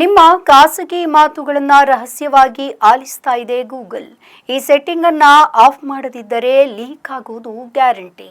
ನಿಮ್ಮ ಖಾಸಗಿ ಮಾತುಗಳನ್ನ ರಹಸ್ಯವಾಗಿ ಆಲಿಸ್ತಾ ಇದೆ ಗೂಗಲ್. ಈ ಸೆಟ್ಟಿಂಗ್ ಅನ್ನ ಆಫ್ ಮಾಡದಿದ್ದರೆ ಲೀಕ್ ಆಗುವುದು ಗ್ಯಾರಂಟಿ.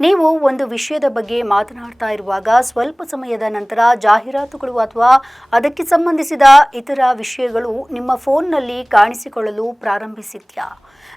ನೀವು ಒಂದು ವಿಷಯದ ಬಗ್ಗೆ ಮಾತನಾಡ್ತಾ ಇರುವಾಗ ಸ್ವಲ್ಪ ಸಮಯದ ನಂತರ ಜಾಹೀರಾತುಗಳು ಅಥವಾ ಅದಕ್ಕೆ ಸಂಬಂಧಿಸಿದ ಇತರ ವಿಷಯಗಳು ನಿಮ್ಮ ಫೋನ್ನಲ್ಲಿ ಕಾಣಿಸಿಕೊಳ್ಳಲು ಪ್ರಾರಂಭಿಸಿದ್ಯಾ?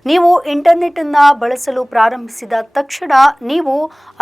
ನೀವು ಇಂಟರ್ನೆಟ್ ಅನ್ನ ಬಳಸಲು ಪ್ರಾರಂಭಿಸಿದ ತಕ್ಷಣ ನೀವು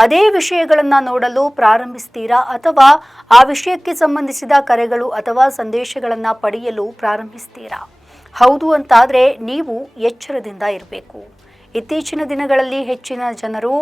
ಅದೇ ವಿಷಯಗಳನ್ನು ನೋಡಲು ಪ್ರಾರಂಭಿಸ್ತೀರಾ ಅಥವಾ ಆ ವಿಷಯಕ್ಕೆ ಸಂಬಂಧಿಸಿದ ಕರೆಗಳು ಅಥವಾ ಸಂದೇಶಗಳನ್ನು ಪಡೆಯಲು ಪ್ರಾರಂಭಿಸ್ತೀರಾ? ಹೌದು ಅಂತಾದರೆ ನೀವು ಎಚ್ಚರದಿಂದ ಇರಬೇಕು. ಇತ್ತೀಚಿನ ದಿನಗಳಲ್ಲಿ ಹೆಚ್ಚಿನ ಜನರು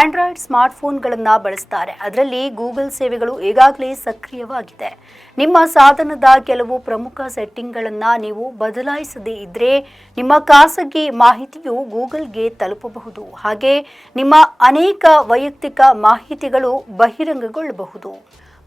ಆಂಡ್ರಾಯ್ಡ್ ಸ್ಮಾರ್ಟ್ಫೋನ್ಗಳನ್ನು ಬಳಸ್ತಾರೆ. ಅದರಲ್ಲಿ ಗೂಗಲ್ ಸೇವೆಗಳು ಈಗಾಗಲೇ ಸಕ್ರಿಯವಾಗಿದೆ. ನಿಮ್ಮ ಸಾಧನದ ಕೆಲವು ಪ್ರಮುಖ ಸೆಟ್ಟಿಂಗ್ಗಳನ್ನು ನೀವು ಬದಲಾಯಿಸದೇ ಇದ್ದರೆ ನಿಮ್ಮ ಖಾಸಗಿ ಮಾಹಿತಿಯು ಗೂಗಲ್ಗೆ ತಲುಪಬಹುದು. ಹಾಗೆ ನಿಮ್ಮ ಅನೇಕ ವೈಯಕ್ತಿಕ ಮಾಹಿತಿಗಳು ಬಹಿರಂಗಗೊಳ್ಳಬಹುದು.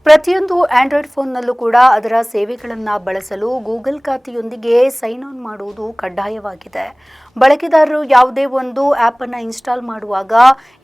ಪ್ರತಿಯೊಂದು ಆಂಡ್ರಾಯ್ಡ್ ಫೋನ್ನಲ್ಲೂ ಕೂಡ ಅದರ ಸೇವೆಗಳನ್ನು ಬಳಸಲು ಗೂಗಲ್ ಖಾತೆಯೊಂದಿಗೆ ಸೈನ್ ಆನ್ ಮಾಡುವುದು ಕಡ್ಡಾಯವಾಗಿದೆ. ಬಳಕೆದಾರರು ಯಾವುದೇ ಒಂದು ಆ್ಯಪನ್ನು ಇನ್ಸ್ಟಾಲ್ ಮಾಡುವಾಗ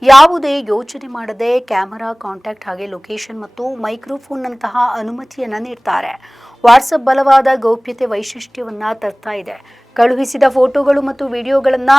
ಯಾವುದೇ ಯೋಚನೆ ಮಾಡದೆ ಕ್ಯಾಮರಾ ಕಾಂಟ್ಯಾಕ್ಟ್ ಹಾಗೆ ಲೊಕೇಶನ್ ಮತ್ತು ಮೈಕ್ರೋಫೋನ್ನಂತಹ ಅನುಮತಿಯನ್ನು ನೀಡ್ತಾರೆ. ವಾಟ್ಸಪ್ ಬಲವಾದ ಗೌಪ್ಯತೆ ವೈಶಿಷ್ಟ್ಯವನ್ನು ತರ್ತಾ ಇದೆ. ಕಳುಹಿಸಿದ ಫೋಟೋಗಳು ಮತ್ತು ವಿಡಿಯೋಗಳನ್ನು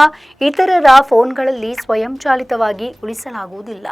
ಇತರರ ಫೋನ್ಗಳಲ್ಲಿ ಸ್ವಯಂಚಾಲಿತವಾಗಿ ಉಳಿಸಲಾಗುವುದಿಲ್ಲ.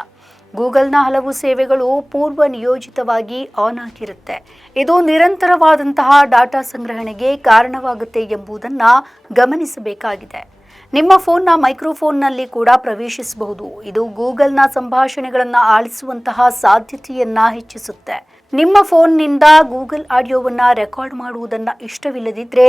ಗೂಗಲ್ನ ಹಲವು ಸೇವೆಗಳು ಪೂರ್ವ ನಿಯೋಜಿತವಾಗಿ ಆನ್ ಆಗಿರುತ್ತೆ. ಇದು ನಿರಂತರವಾದಂತಹ ಡಾಟಾ ಸಂಗ್ರಹಣೆಗೆ ಕಾರಣವಾಗುತ್ತೆ ಎಂಬುದನ್ನು ಗಮನಿಸಬೇಕಾಗಿದೆ. ನಿಮ್ಮ ಫೋನ್ನ ಮೈಕ್ರೋಫೋನ್ನಲ್ಲಿ ಕೂಡ ಪ್ರವೇಶಿಸಬಹುದು. ಇದು ಗೂಗಲ್ನ ಸಂಭಾಷಣೆಗಳನ್ನು ಆಲಿಸುವಂತಹ ಸಾಧ್ಯತೆಯನ್ನ ಹೆಚ್ಚಿಸುತ್ತೆ. ನಿಮ್ಮ ಫೋನ್ನಿಂದ ಗೂಗಲ್ ಆಡಿಯೋವನ್ನು ರೆಕಾರ್ಡ್ ಮಾಡುವುದನ್ನು ಇಷ್ಟವಿಲ್ಲದಿದ್ದರೆ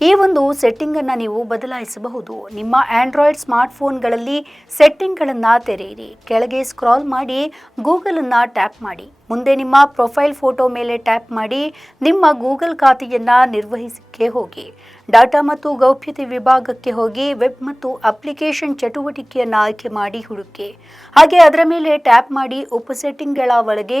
ಈ ಒಂದು ಸೆಟ್ಟಿಂಗನ್ನು ನೀವು ಬದಲಾಯಿಸಬಹುದು. ನಿಮ್ಮ ಆಂಡ್ರಾಯ್ಡ್ ಸ್ಮಾರ್ಟ್ಫೋನ್ಗಳಲ್ಲಿ ಸೆಟ್ಟಿಂಗ್ಗಳನ್ನು ತೆರೆಯಿರಿ. ಕೆಳಗೆ ಸ್ಕ್ರಾಲ್ ಮಾಡಿ ಗೂಗಲನ್ನು ಟ್ಯಾಪ್ ಮಾಡಿ. ಮುಂದೆ ನಿಮ್ಮ ಪ್ರೊಫೈಲ್ ಫೋಟೋ ಮೇಲೆ ಟ್ಯಾಪ್ ಮಾಡಿ ನಿಮ್ಮ ಗೂಗಲ್ ಖಾತೆಯನ್ನು ನಿರ್ವಹಿಸಕ್ಕೆ ಹೋಗಿ. ಡಾಟಾ ಮತ್ತು ಗೌಪ್ಯತೆ ವಿಭಾಗಕ್ಕೆ ಹೋಗಿ ವೆಬ್ ಮತ್ತು ಅಪ್ಲಿಕೇಶನ್ ಚಟುವಟಿಕೆಯನ್ನು ಆಯ್ಕೆ ಮಾಡಿ ಹುಡುಕಿ. ಹಾಗೆ ಅದರ ಮೇಲೆ ಟ್ಯಾಪ್ ಮಾಡಿ ಉಪ ಸೆಟ್ಟಿಂಗ್ಗಳ ಒಳಗೆ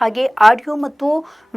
ಹಾಗೆ ಆಡಿಯೋ ಮತ್ತು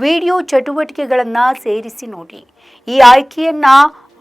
ವಿಡಿಯೋ ಚಟುವಟಿಕೆಗಳನ್ನು ಸೇರಿಸಿ ನೋಡಿ. ಈ ಆಯ್ಕೆಯನ್ನು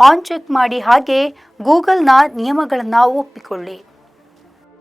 ಆನ್ ಚೆಕ್ ಮಾಡಿ ಹಾಗೆ ಗೂಗಲ್ನ ನಿಯಮಗಳನ್ನು ಒಪ್ಪಿಕೊಳ್ಳಿ.